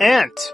ant.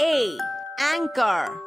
A. Anchor.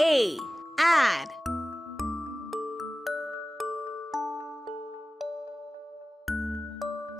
A. Add.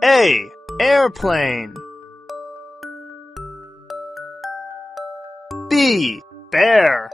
A. Airplane. B. Bear.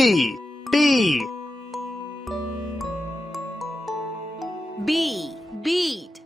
B. Bee. B. Beat.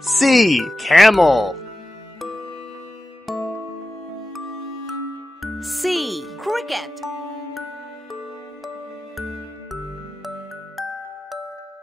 C. Camel. C. Cricket.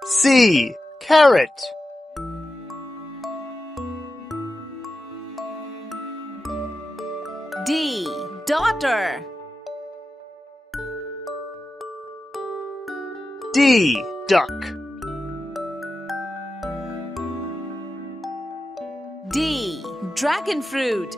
C. Carrot. D. Duck. D. Dragon fruit.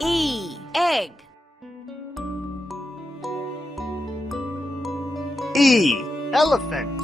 E. Egg. E. Elephant.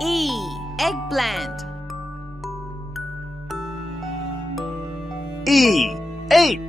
E. Eggplant. E. Eight.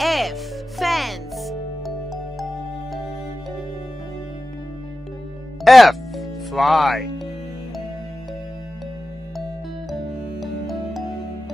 F. Fence. F. Fly.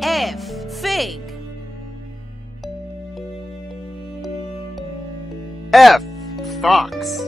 F. Fig. F. Fox.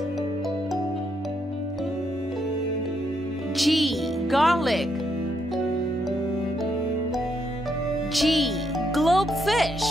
G. Garlic. G. Globefish.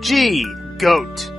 G. Goat.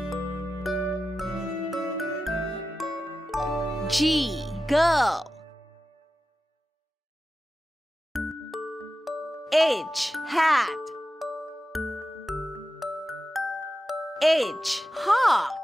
G. Girl. H. Hat. H. Hawk.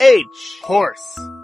H. Horse.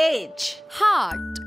H. Heart.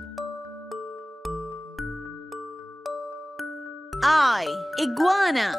I. Iguana.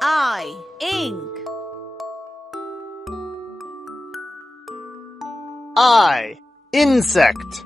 I. Ink. I. Insect.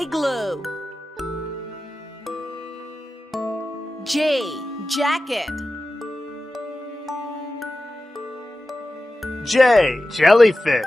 Igloo. J. Jacket. J. Jellyfish.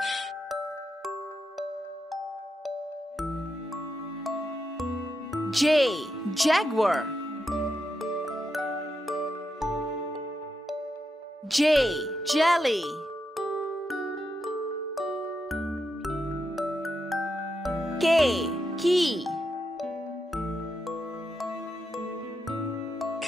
J. Jaguar. J. Jelly.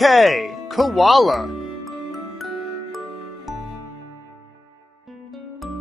K. Koala.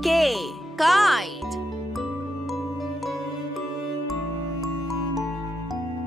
K. Guide.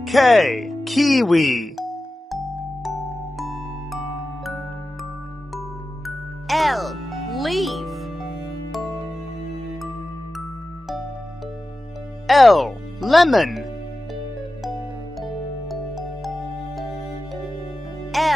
K. Kiwi. L. Leaf. L. Lemon.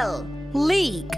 L. League.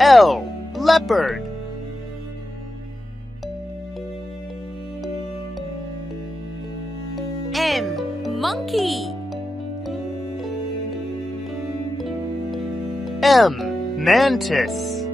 L. Leopard. M. Monkey. M. Mantis.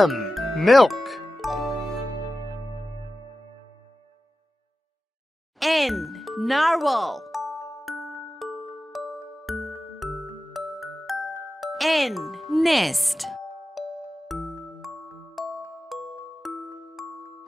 M. Milk. N. Narwhal. N. Nest.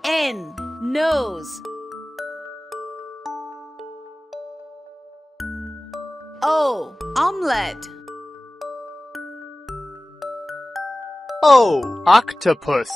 N. Nose. O. Omelette. O. Octopus.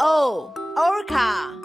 O. Orca.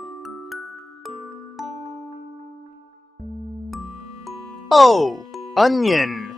O. Onion.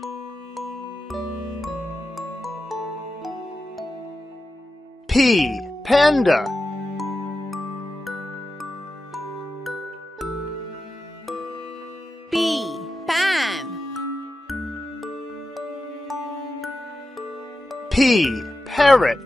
P. Panda. P. Parrot.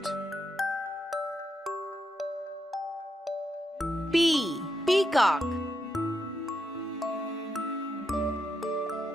B. Peacock.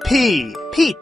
P. Peach.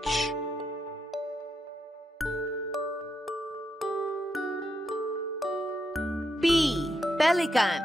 B. Pelican.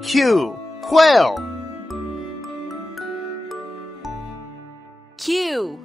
Q. Quail.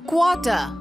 Quarter.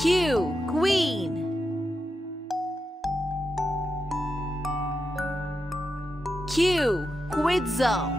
Q. Queen. Q. Quetzal.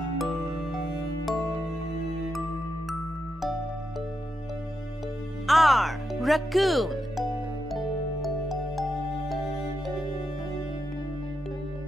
R. Raccoon.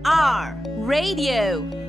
R. Radio.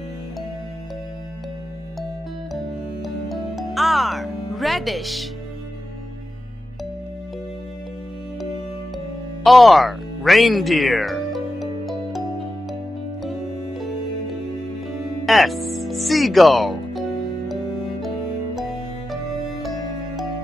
R. Reddish. R. Reindeer. S. Seagull.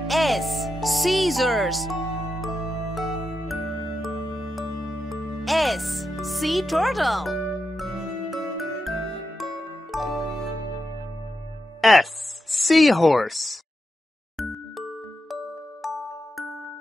S. Caesars. S. Sea turtle. S. Seahorse.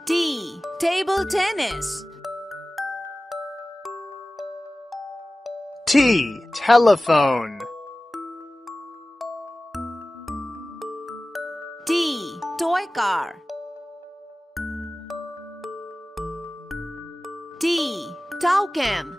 T. Table tennis. T. Telephone. T. Toy car. T. Toucan.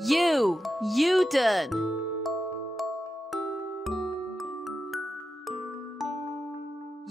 U. U-turn.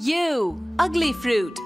U. Ugly fruit.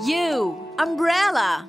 U. Umbrella.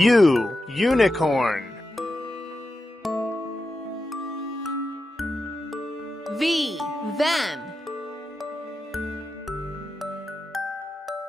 U. Unicorn. V. Van.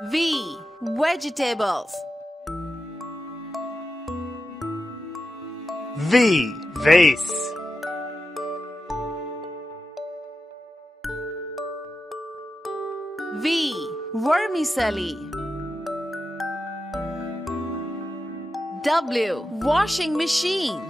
V. Vegetables. V. Vase. V. Vermicelli. W. Washing machine.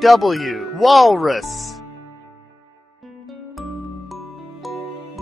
W. Walrus.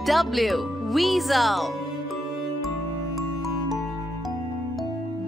W. Weasel.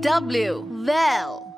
W. Well.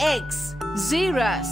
X. Xerus.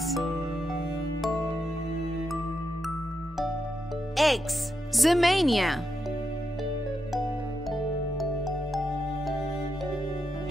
X. Ximenia.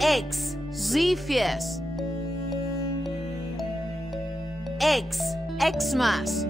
X. Zephyrs. X. Xmas.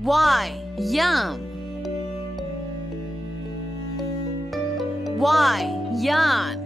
Y. Yum. Y. Yarn.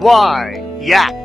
Y. Yak.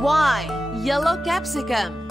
Y. Yellow capsicum.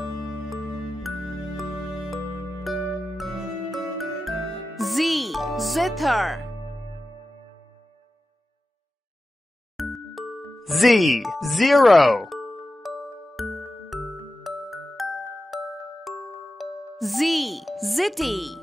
Z. Zither. Z. Zero. city.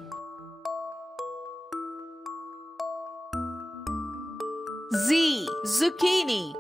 Z. Zucchini